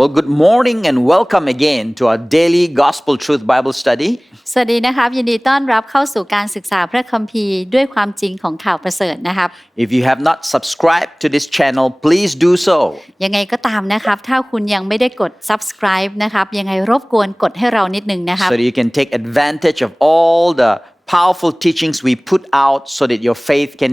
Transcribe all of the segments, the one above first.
Well, good morning and welcome again to our daily Gospel Truth Bible study. สวัสดีนะครับ ยินดีต้อนรับเข้าสู่การศึกษาพระคัมภีร์ด้วยความจริงของข่าวประเสริฐนะครับ If you have not subscribed to this channel, please do so ยังไงก็ตามนะครับ ถ้าคุณยังไม่ได้กด subscribe นะครับ ยังไงรบกวนกดให้เรานิดนึงนะครับ so that you can take advantage of all the powerful teachings we put out so that your faith can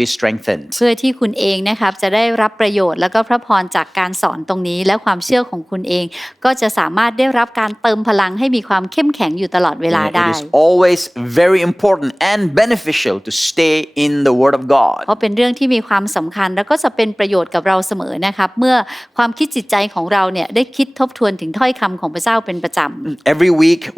be strengthened. เพื่อที่คุณเองนะครับจะได้รับประโยชน์แล้วก็พระพรจากการสอนตรงนี้ และความเชื่อของคุณเอง ก็จะสามารถได้รับการเติมพลังให้มีความเข้มแข็งอยู่ตลอดเวลา And ได้ It is always very important and beneficial to stay in the Word of God. เพราะเป็นเรื่องที่มีความสำคัญแล้วก็จะเป็นประโยชน์กับเราเสมอนะครับเมื่อความคิดจิตใจของเราเนี่ยได้คิดทบทวนถึงถ้อยคำของพระเจ้าเป็นประจำ Every week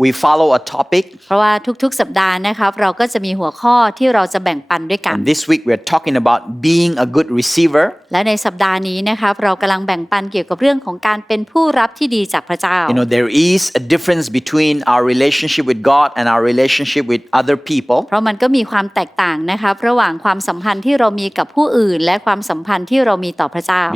we follow a topic. เพราะว่าทุกๆ สัปดาห์นะครับเราก็จะมีหัวข้อที่เราจะแบ่งปันด้วยกัน And this week we're talking about being a good receiver. และในสัปดาห์นี้นะครับเรากำลังแบ่งปันเกี่ยวกับเรื่องของการเป็นผู้รับที่ดีจากพระเจ้า You know, there is a difference between our relationship with God and our relationship with other people. เพราะมันก็มีความแตกต่างนะครับระหว่างความสัมพันธ์ที่เรามีกับผู้อื่น และความสัมพันธ์ที่เรามีต่อพระเจ้า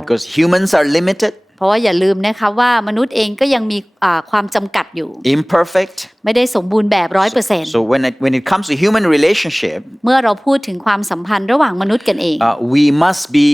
Because humans are limited, เพราะว่าอย่าลืมนะคะว่ามนุษย์เองก็ยังมีอ่าความจำกัดอยู่ imperfect. ไม่ได้สมบูรณ์แบบร้อยเปอร์เซ็นต์ So when it, when it comes to human relationship, เมื่อเราพูดถึงความสัมพันธ์ระหว่างมนุษย์กันเอง uh, we must be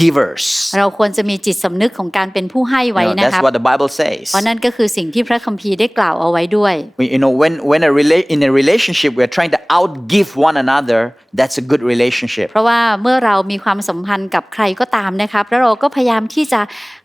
givers. เราควรจะมีจิตสำนึกของการเป็นผู้ให้ You ไว้ know, นะค that's รับ what the Bible says. เพราะนั่นก็คือสิ่งที่พระคัมภีร์ได้กล่าวเอาไว้ด้วย We- You know, when, when a rela- in a relationship we're trying to outgive one another, that's a good relationship. เพราะว่าเมื่อเรามีความสัมพันธ์กับใครก็ตามนะครับแล้วเราก็พยายามที่จะ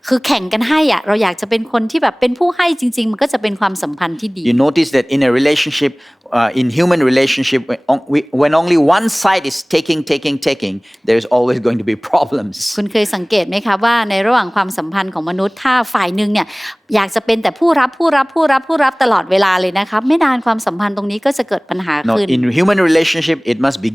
คือแข่งกันให้อะเราอยากจะเป็นคนที่แบบเป็นผู้ให้จริง ๆ มันก็จะเป็นความสัมพันธ์ที่ดี You notice that in a relationship, uh, in human relationship, when, on- we- when only one side is taking, taking, taking, there's always going to be problems. คุณเคยสังเกตไหมคะว่าในระหว่างความสัมพันธ์ของมนุษย์ ถ้าฝ่ายหนึ่งเนี่ย อยากจะเป็นแต่ผู้รับผู้รับผู้รับผู้รับตลอดเวลาเลยนะครับไม่นานความสัมพันธ์ตรงนี้ก็จะเกิดปัญหา No, ขึ้น in human relationship, it must be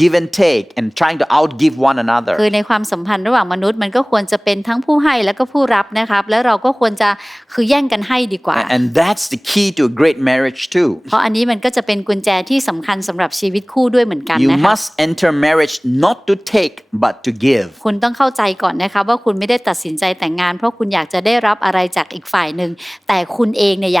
give and take and trying to outgive one another. คือในความสัมพันธ์ระหว่างมนุษย์มันก็ควรจะเป็นทั้งผู้ให้แล้วก็ผู้รับนะครับ แล้วเราก็ควรจะคือแย่งกันให้ดีกว่า And that's the key to a great marriage too. เพราะอันนี้มันก็จะเป็นกุญแจที่สำคัญสำหรับชีวิตคู่ด้วยเหมือนกัน You นะครับ must enter marriage not to take, but to give. คุณต้องเข้าใจก่อนนะครับว่าคุณไม่ได้ตัดสินใจแต่งงาน เพราะคุณอยากจะได้รับอะไรจากอีกฝ่ายหนึ่งแต่คุณเองเนี่ยอย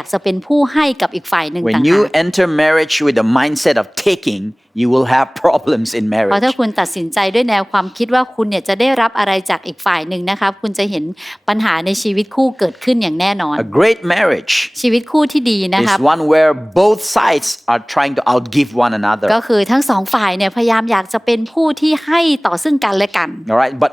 ากจะเป็นผู้ให้กับอีกฝ่ายหนึ่งต่าง When หาก you enter marriage with the mindset of taking, you will have problems in เพราะถ้า marriage. คุณตัดสินใจด้วยแนวความคิดว่าคุณเนี่ยจะได้รับอะไรจากอีกฝ่ายหนึ่งนะครับคุณจะเห็นปัญหาในชีวิตคู่เกิดขึ้นอย่างแน่นอน A great marriage ชีวิตคู่ที่ดีนะ is ครับ one where both sides are trying to outgive one another. ก็คือทั้งสองฝ่ายเนี่ยพยายามอยากจะเป็นผู้ที่ให้ต่อซึ่งกันและกัน All right, but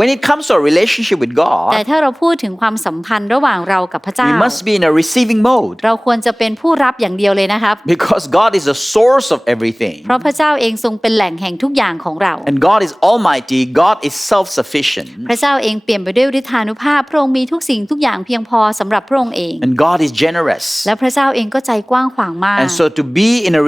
when it comes to a relationship with แต่ God, ถ้าเราพูดถึงความสัมพันธ์ระหว่างเรากับพระเจ้า we must be in a receiving mode เราควรจะเป็นผู้รับอย่างเดียวเลยนะครับ because God is the source of everything. เพราะพระเจ้าเองทรงเป็นแหล่งแห่งทุกอย่างของเรา And God is almighty, God is self sufficient, พระเจ้าเองเปลี่ยนไปด้วยฤทธานุภาพพระองค์มีทุกสิ่งทุกอย่างเพียงพอสำหรับพระองค์เอง and God is generous. และพระเจ้าเองก็ใจกว้างขวางมาก And so to be in a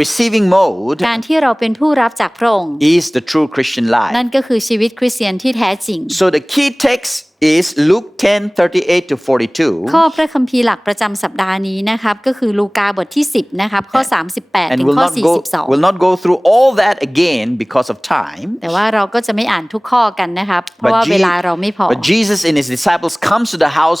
receiving mode การที่เราเป็นผู้รับจากพระองค์ is the true Christian นั่ life. นก็คือชีวิตคริสเตียนที่แท้จริง So the key text is Luke 10 38 to 42. ข้อพระคัมภีร์หลักประจำสัปดาห์นี้นะครับก็คือลูกาบทที่ 10นะครับข้อ 38 And ถึง we'll ข้อ not go we'll 42 not go through all that again because of time. แต่ว่าเราก็จะไม่อ่านทุกข้อกันนะครับเพราะว่า Je- เวลาเราไม่พอ but Jesus and his disciples comes to the house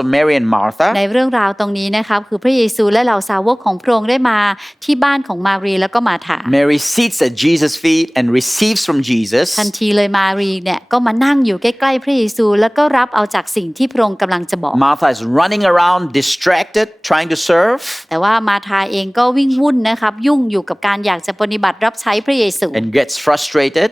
of Mary and ใน Martha. เรื่องราวตรงนี้นะครับคือพระเยซูและเหล่าสาวกของพระองค์ได้มาที่บ้านของมารีแล้วก็มาถา Mary sits at Jesus' feet and receives from Jesus. ทันทีเลยมารีเนี่ยก็มานั่งอยู่ใกล้ๆพระเยซูแล้วก็รับเอาจากสิ่งที่พระองค์กำลังจะบอก Martha is running around distracted trying to serve แต่ว่ามาทาเองก็วิ่งวุ่นนะครับ ยุ่งอยู่กับการอยากจะปฏิบัติรับใช้พระเยซู and gets frustrated.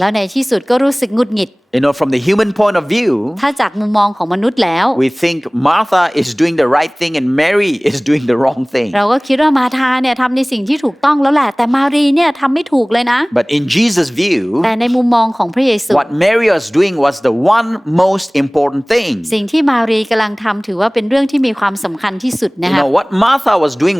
แล้วในที่สุดก็รู้สึกหงุดหงิด You know, from the human point of view, ถ้าจากมุมมองของมนุษย์แล้ว we think Martha is doing the right thing and Mary is doing the wrong thing. เราก็คิดว่ามาทาเนี่ยทำในสิ่งที่ถูกต้องแล้วแหละ แต่มารีเนี่ยทำไม่ถูกเลยนะ But in Jesus' view, แต่ในมุมมองของพระเยซู what Mary was doing was the one most important thing. สิ่งที่มารีกำลังทำถือว่าเป็นเรื่องที่มีความสำคัญที่สุดนะ You ครับ know, what Martha was doing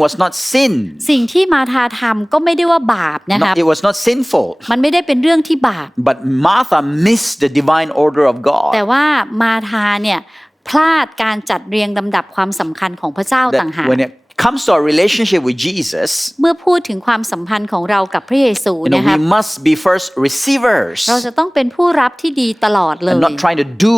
was not sin. สิ่งที่มาทาทำก็ไม่ได้ว่าบาปนะครับ Not- it was not sinful. มันไม่ได้เป็นเรื่องที่บาป But Martha missed the divine order of แต่ God. ว่ามาทาเนี่ยพลาดการจัดเรียงลำดับความสำคัญของพระเจ้าต่าง That หาก when it comes to our relationship with Jesus, เมื่อพูดถึงความสัมพันธ์ของเรากับพระเยซู you know, นะครับ we must be first receivers เราจะต้องเป็นผู้รับที่ดีตลอดเลย and not trying to do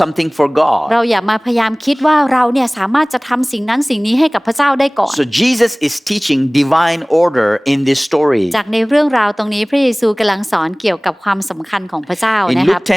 something for God. เราอย่ามาพยายามคิดว่าเราเนี่ยสามารถจะทำสิ่งนั้นสิ่งนี้ให้กับพระเจ้าได้ก่อน So Jesus is teaching divine order in this story. จากในเรื่องราวตรงนี้พระเยซูกำลังสอนเกี่ยวกับความสำคัญของพระเจ้า In นะครับ Luke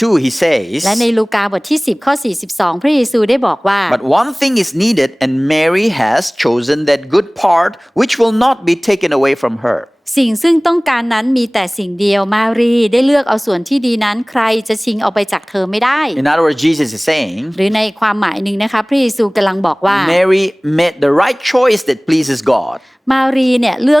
10:42 he says, และในลูกาบทที่ 10 ข้อ 42 พระเยซูได้บอกว่า But one thing is needed, and Mary has chosen that good part which will not be taken away from her. สิ่งซึ่งต้องการนั้นมีแต่สิ่งเดียวมารีได้เลือกเอาส่วนที่ดีนั้นใครจะชิงเอาไปจากเธอไม่ได้ In other words, Jesus is saying, หรือในความหมายหนึ่งนะคะพระเยซูกำลังบอกว่า Mary made the right choice that pleases God, มารีเนี่ยเลือ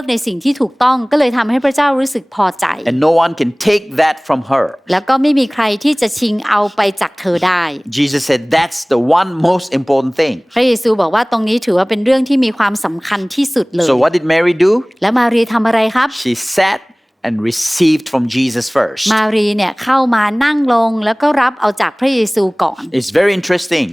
กในสิ่งที่ถูกต้องก็เลยทำให้พระเจ้ารู้สึกพอใจ and no one can take that from her. แล้วก็ไม่มีใครที่จะชิงเอาไปจากเธอได้ Jesus said that's the one most important thing. พระเยซูบอกว่าตรงนี้ถือว่าเป็นเรื่องที่มีความสำคัญที่สุดเลย So, what did Mary do? แล้วมารีทำอะไรครับ She sat and received from Jesus first. มารีเนี่ยเข้ามานั่งลงแล้วก็รับเอาจากพระเยซูก่อน It's very interesting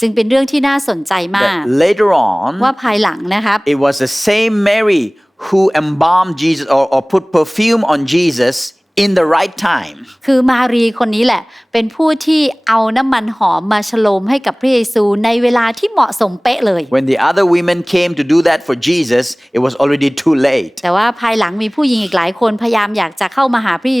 จึงเป็นเรื่องที่น่าสนใจมาก that later on, ว่าภายหลังนะครับ it was the same Mary who embalmed Jesus or, or put perfume on Jesus in the right time. คือมารีคนนี้แหละ เป็นผู้ที่เอาน้ำมันหอมมาฉโลมให้กับพระเยซูในเวลาที่เหมาะสมเป๊ะเลย When the other women came to do that for Jesus, it was already too late. แต่ว่าภายหลังมีผู้หญิงอีกหลายคนพยายามอยากจะเข้ามาหาพระเย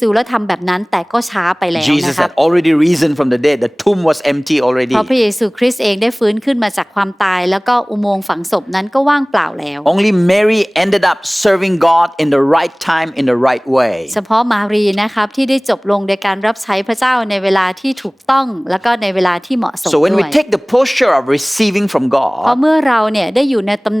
ซูแล้วทำแบบนั้นแต่ก็ช้าไปแล้ว Jesus นะครับ had already risen from the dead. The tomb was empty already. เพราะพระเยซูคริสต์เองได้ฟื้นขึ้นมาจากความตาย แล้วก็อุโมงค์ฝังศพนั้นก็ว่างเปล่าแล้ว Only Mary ended up serving God in the right time, in the right way. เฉพาะมารีนะครับที่ได้จบลงในการรับใช้พระเจ้าในเวลาที่ถูกต้องแล้วก็ในเวลาที่เหมาะสม So when ด้ we วย take the posture of receiving from เพราะ God, เมื่อเราเนี่ยได้อยู่ในตำแ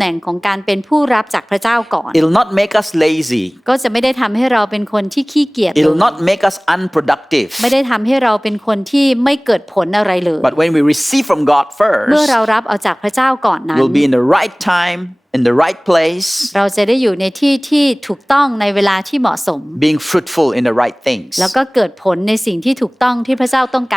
หน่งของการเป็นผู้รับจากพระเจ้าก่อน it'll not make us lazy. ก็จะไม่ได้ทำให้เราเป็นคนที่ขี้เกียจ It'll เลย not make us unproductive. ไม่ได้ทำให้เราเป็นคนที่ไม่เกิดผลอะไรเลย But when we receive from God เมื่อ first, เรารับเอาจากพระเจ้าก่อนนั้น we'll be in the right time, in the right place, เราจะได้อยู่ในที่ที่ถูกต้องในเวลาที่เหมาะสม being fruitful in the right things. แล้วก็เกิดผลในสิ่งที่ถูกต้องที่พระเจ้าต้องก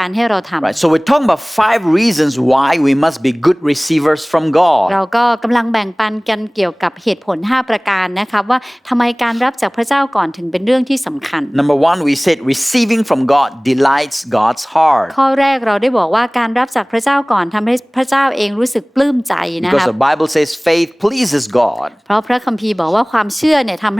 ารให้เราทำ Right. So we're talking about five reasons why we must be good receivers from God. เราก็กำลังแบ่งปันกันเกี่ยวกับเหตุผล 5 ประการนะครับว่าทำไมการรับจากพระเจ้าก่อนถึงเป็นเรื่องที่สำคัญ Number one, we said receiving from God delights God's heart. ข้อแรกเราได้บอกว่าการรับจากพระเจ้าก่อนทำให้พระเจ้าเองรู้สึกปลื้มใจนะค Because รับ the Bible says faith pleases God. เพราะพระคัมภีร์บอกว่าความเชื่อเนี่ยทำใ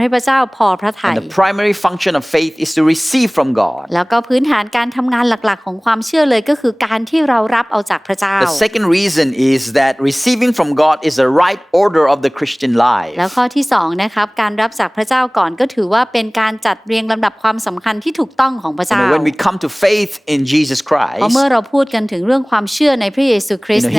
ห้พระเจ้าพอพระทัย And the primary function of faith is to receive from God. แล้วก็พื้นฐานการทำงานหลักๆ ของความเชื่อเลยก็คือการที่เรารับเอาจากพระเจ้า The second reason is that receiving from God is the right order of the Christian life. แล้วข้อที่สองนะครับการรับจากพระเจ้าก่อนก็ถือว่าเป็นการจัดเรียงลำดับความสำคัญที่ถูกต้องของพระ You เจ้า know, when we come to faith in Jesus เพราะ Christ, เมื่อเราพูดกันถึงเรื่องความเชื่อในพระเยซูคริส you ต์ know,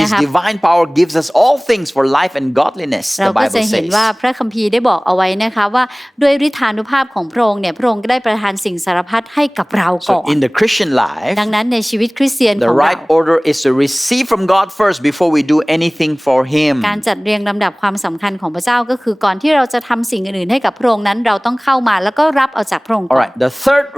His นะครับ divine power gives us all things for life and godliness, เรา the ก็จะ Bible เห็น says. ว่าพระคัมภีร์ได้บอกเอาไว้นะคะว่าด้วยฤทธานุภาพของพระองค์เนี่ยพระองค์ก็ได้ประทานสิ่งสารพัดให้กับเราก่อน So in the Christian life, ดังนั้นในชีวิตคริสเตียนข the องเรา right order is to receive from God first before we do anything for Him. การจัดเรียงลำดับความสำคัญของพระเจ้าก็คือก่อนที่เราจะทำสิ่งอื่นๆให้กับพระองค์นั้นเราต้องเข้ามาแล้วก็รับเอาจากพระองค์ All ก่อน right, the third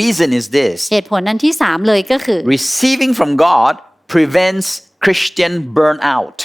reason is this เหตุผลนั้นที่สามเลยก็คือ receiving from God prevents Christian burnout.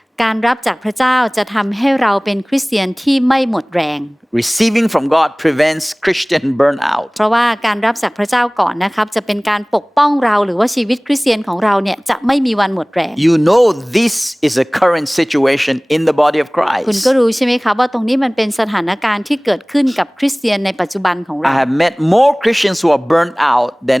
การรับจากพระเจ้าจะทำให้เราเป็นคริสเตียนที่ไม่หมดแรง Receiving from God prevents Christian burnout. เพราะว่าการรับจากพระเจ้าก่อนนะครับจะเป็นการปกป้องเราหรือว่าชีวิตคริสเตียนของเราเนี่ยจะไม่มีวันหมดแรง You know this is a current situation in the body of คุณ Christ. ก็รู้ใช่ไหมครับว่าตรงนี้มันเป็นสถานการณ์ที่เกิดขึ้นกับคริสเตียนในปัจจุบันของเรา I have met more Christians who are burnt out than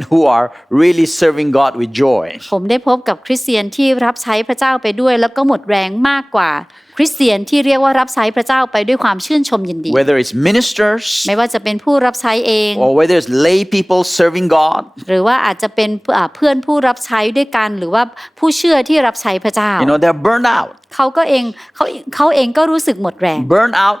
who are really serving God with joy. ผมได้พบกับคริสเตียนที่รับใช้พระเจ้าไปด้วย แล้วก็หมดแรงมากกว่าค ริสเตียนที่เรียกว่ารับใช้พระเจ้าไปด้วยความชื่นชมยินดี Whether it's ministers ไม่ว่าจะเป็นผู้รับใช้เอง or whether it's lay people serving God, หรือว่าอาจจะเป็นอ่าเพื่อนผู้รับใช้ด้วยกัน หรือว่าผู้เชื่อที่รับใช้พระเจ้า you know, they're burned out. เขาก็เองเขาเขาเองก็รู้สึกหมดแรง Burn out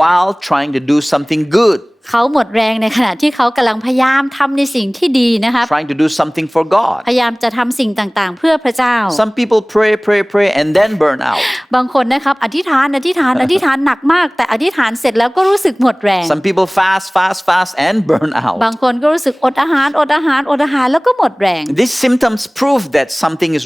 while trying to do something good เขาหมดแรงในขณะที่เขากำลังพยายามทำในสิ่งที่ดีนะครับ trying to do something for God. พยายามจะทำสิ่งต่างๆ เพื่อพระเจ้า Some people pray, pray, pray, and then burn out. บางคนนะครับอธิษฐานอธิษฐานอธิษฐานหนักมาก แต่อธิษฐานเสร็จแล้วก็รู้สึกหมดแรง Some people fast, fast, fast, and burn บาง out. คนก็รู้สึกอดอาหารอดอาหารอดอาหารแล้วก็หมดแรง These symptoms prove that something is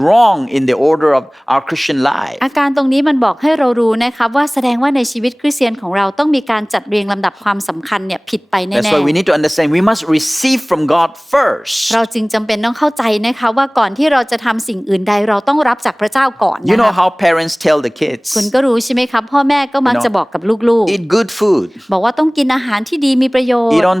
wrong in the order of our Christian life. อาการตรงนี้มันบอกให้เรารู้นะครับว่าแสดงว่าในชีวิตคริสเตียนของเราต้องมีการจัดเรียงลำดับความสำคัญเนี่ยผิดไปแน่ That's why we need to understand we must receive from God ๆ first. เราจึงจำเป็นต้องเข้าใจนะคะว่าก่อนที่เราจะทำสิ่งอื่นใดเราต้องรับจากพระเจ้าก่อน You นะค know รับ how parents tell the kids คุณก็รู้ใช่ไหมครับพ่อแม่ก็มัก You know, จะบอกกับลูก eat good food, ๆ บอกว่าต้องกินอาหารที่ดีมีประโยช eat น์ on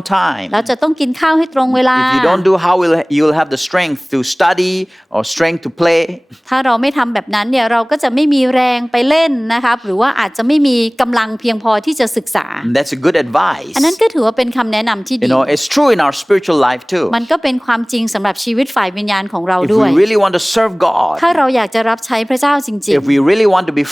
time. แล้วจะต้องกินข้าวให้ตรงเวลา If you don't do how will you'll have the strength to study or strength to play. ถ้าเราไม่ทำแบบนั้นเนี่ยเราก็จะไม่มีแรงไปเล่นนะครับหรือว่าอาจจะไม่มีกำลังเพียงพอที่จะศึกษา And that's a good advice. อันนั้นก็ถือว่าเป็นคำแนะนำที่ You ดี know, it's true in our spiritual life too. มันก็เป็นความจริงสำหรับชีวิตฝ่ายวิญญาณของเรา If ด้วย we really want to serve God, ถ้าเราอยากจะรับใช้พระเจ้าจริง if we really want to be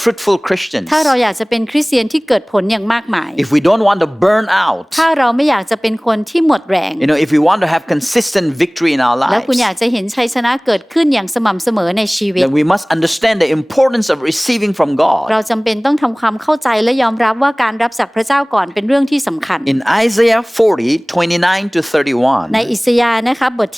fruitful Christians, ๆถ้าเราอยากจะเป็นคริสเตียนที่เกิดผลอย่างมากมาย if we don't want to burn out, ถ้าเราไม่อยากจะเป็นคนที่หมดแรง you know, if we want to have consistent victory in our แล้ว lives, คุณอยากจะเห็นชัยชนะเกิดขึ้นอย่างสม่ำเสมอในชีวิต then we must understand the importance of receiving from God. เราจำเป็นต้องทำความเข้าใจและยอมรับว่าการรับจากพระเจ้าก่อนเป็นเรื่องที่สำคัญ In Isaiah 40, 29 to 31, ในอิสยาห์นะครับบท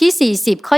ที่ 40 ข้อ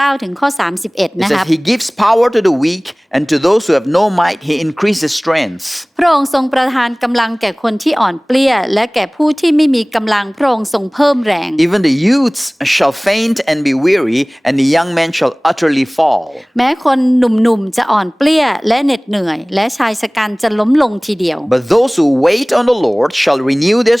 29 ถึงข้อ 31 it นะค says, รับ He gives power to the weak, and to those who have no might, He increases strength. พระองค์ทรงประทานกำลังแก่คนที่อ่อนเปลี้ย และแก่ผู้ที่ไม่มีกำลังพระองค์ทรงเพิ่มแรง Even the youths shall faint and be weary, and the young men shall utterly fall. แม้คนหนุ่มๆจะอ่อนเปลี้ยและเหน็ดเหนื่อย และชายชะกันจะล้มลงทีเดียว But those who wait on the Lord shall renew their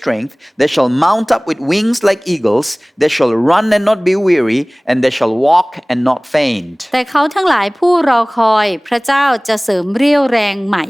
strength. They shall mount up with wings like eagles. They shall run and not be weary, and they shall walk and not faint. แต่เขาทั้งหลายผู้รอคอยพระเจ้าจะเสริมเรี่ยวแรงใหม่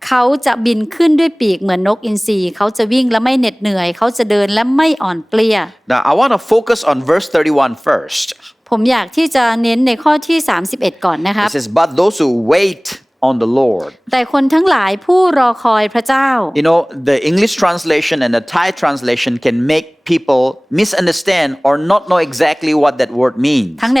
เขาจะบินขึ้นด้วยปีกเหมือนนกอินทรีเขาจะวิ่งและไม่เหน็ดเหนื่อย เขาจะเดินและไม่อ่อนเปลี้ย Now, I want to focus on verse 31 first. ผมอยากที่จะเน้นในข้อที่ 31 ก่อนนะครับ It says, But those who wait on the Lord. แต่คนทั้งหลายผู้รอคอยพระเจ้า You know, the English translation and the Thai translation can make people misunderstand or not know exactly what that word means. ทั้งใน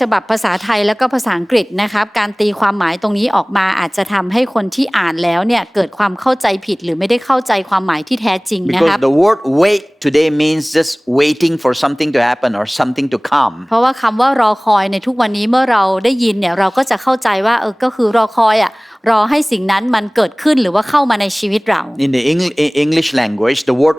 ฉบับภาษาไทยแล้วก็ภาษาอังกฤษนะครับ การตีความหมายตรงนี้ออกมาอาจจะทำให้คนที่อ่านแล้วเนี่ยเกิดความเข้าใจผิดหรือไม่ได้เข้าใจความหมายที่แท้จริงนะค Because รับ the word wait today means just waiting for something to happen or something to come. เพราะว่าคำว่ารอคอยในทุกวันนี้เมื่อเราได้ยินเนี่ยเราก็จะเข้าใจว่าเออก็คือรอคอยอะรอให้สิ่งนั้นมันเกิดขึ้นหรือว่าเข้ามาในชีวิตเรา In the Eng- in English language, the word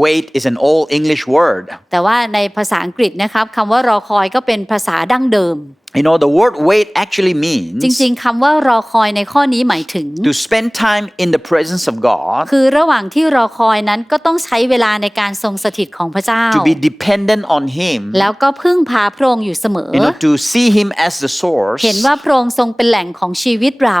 wait is an old English word. แต่ว่าในภาษาอังกฤษนะครับคำว่ารอคอยก็เป็นภาษาดั้งเดิม You know, the word wait actually means จริงๆคำว่ารอคอยในข้อนี้หมายถึง to spend time in the presence of God, คือระหว่างที่รอคอยนั้นก็ต้องใช้เวลาในการทรงสถิตของพระเจ้า to be dependent on Him, แล้วก็พึ่งพาพระองค์อยู่เสมอ you know, to see Him as the source, เห็นว่าพระองค์ทรงเป็นแหล่งของชีวิตเรา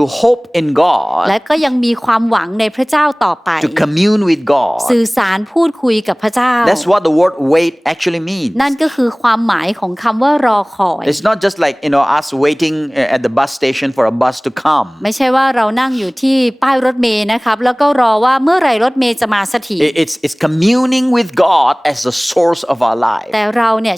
to hope in God, และก็ยังมีความหวังในพระเจ้าต่อไป to commune with God. สื่อสารพูดคุยกับพระเจ้า That's what the word wait actually means. นั่นก็คือความหมายของคำว่ารอคอย It's not just like, you know, us waiting uh, at the bus station for a bus to come. ไม่ใช่ว่าเรานั่งอยู่ที่ป้ายรถเมย์นะครับแล้วก็รอว่าเมื่อไหร่รถเมย์จะมาสักที I- It's, it's communing with God as the source of our life. แต่เราเนี่ย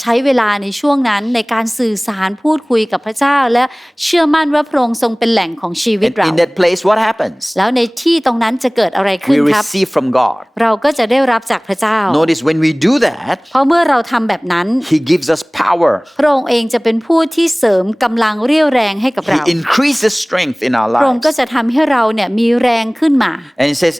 ใช้เวลาในช่วงนั้นในการสื่อสารพูดคุยกับพระเจ้า และเชื่อมั่นว่าพระองค์ทรงเป็นแหล่งของชีวิต And เรา in that place, what happens? แล้วในที่ตรงนั้นจะเกิดอะไรขึ้ We นครับ receive from God. เราก็จะได้รับจากพระเจ้า Notice when we do that, เพราะเมื่อเราทำแบบนั้น He gives us power. พระองค์เองจะเป็นผู้ที่เสริมกำลังเรี่ยวแรงให้กับเรา He increases strength in our พระองค์ก็ lives. จะทำให้เราเนี่ยมีแรงขึ้นมา And it says,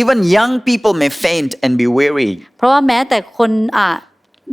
even young people may faint and be weary. เพราะว่าแม้แต่คนอ่า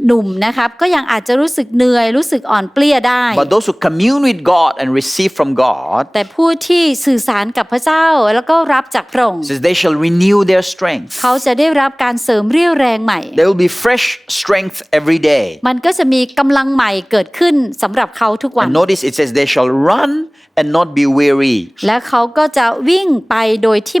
หนุ่มนะครับก็ยังอาจจะรู้สึกเหนื่อยรู้สึกอ่อนเปลี้ยได้ But those who commune with God and receive from God, แต่ผู้ที่สื่อสารกับพระเจ้าแล้วก็รับจากพระองค์ it says they shall renew their strength. เขาจะได้รับการเสริมเรี่ยวแรงใหม่ There will be fresh strength every day. มันก็จะมีกำลังใหม่เกิดขึ้นสำหรับเขาทุกวัน And notice it says they shall run and not be weary. และเขาก็จะวิ่งไปโดยที่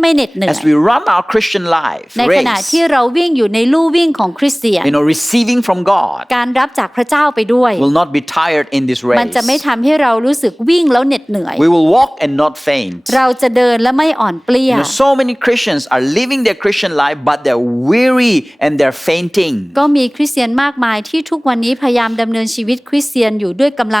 ไม่เหน็ดเหนื่อย As we run our Christian life, ในขณะ race, ที่เราวิ่งอยู่ในลู่วิ่งของคริสเตียน you know, receiving from God การรับจากพระเจ้าไปด้วย will not be tired in this มันจะไม่ race. ทำให้เรารู้สึกวิ่งแล้วเหน็ดเหนื่อย We will walk and not faint. เราจะเดินและไม่อ่อนเปลี้ย You know, so many Christians are living their Christian life, but they're weary and they're fainting. ก็มีคริสเตียนมากมายที่ทุกวันนี้พยายามดำเนินชีวิตคริสเตียนอยู่ด้วยกำลั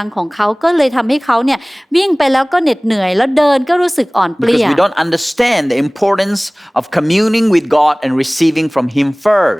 งของเขาก็เลยทำให้เขาเนี่ยวิ่งไปแล้วก็เหน็ดเหนื่อย แล้วเดินก็รู้สึกอ่อนเป Because ลี้ย we don't understand the importance of communing with God and receiving from Him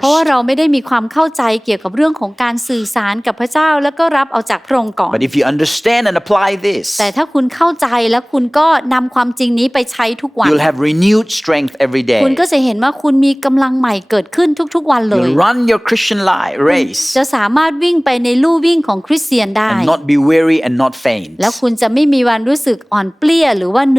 เพราะว่า first. เราไม่ได้มีความเข้าใจเกี่ยวกับเรื่องของการสื่อสารกับพระเจ้าแล้วก็รับเอาจากพระองค์ก่อน But if you understand and apply this, แต่ถ้าคุณเข้าใจแล้วคุณก็นำความจริงนี้ไปใช้ทุกวัน you'll have renewed strength every day. คุณก็จะเห็นว่าคุณมีกำลังใหม่เกิดขึ้นทุกๆวันเลย You'll run your Christian life, race จะสามารถวิ่งไปในลู่วิ่งของคริสเตียนได้ and not be weary and not faint แล้วคุณจะไม่มีวันรู้สึกอ่อนเปลี้ยหรือว่าเห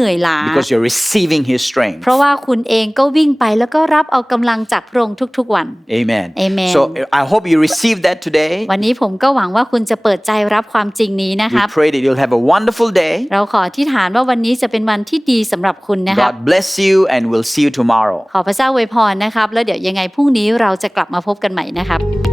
นื่อยล้า because you're receiving His strength. เพราะว่าคุณเองก็วิ่งไปแล้วก็รับเอากำลังจากพระองค์ทุกๆวัน Amen. Amen. So I hope you receive that today. วันนี้ผมก็หวังว่าคุณจะเปิดใจรับความจริงนี้นะค We รับ pray that you'll have a wonderful day. เราขอที่ฐานว่าวันนี้จะเป็นวันที่ดีสำหรับคุณนะครับ God bless you, and we'll see you tomorrow. ขอพระเจ้าอวยพรนะครับ แล้วเดี๋ยวยังไงพรุ่งนี้เราจะกลับมาพบกันใหม่นะครับ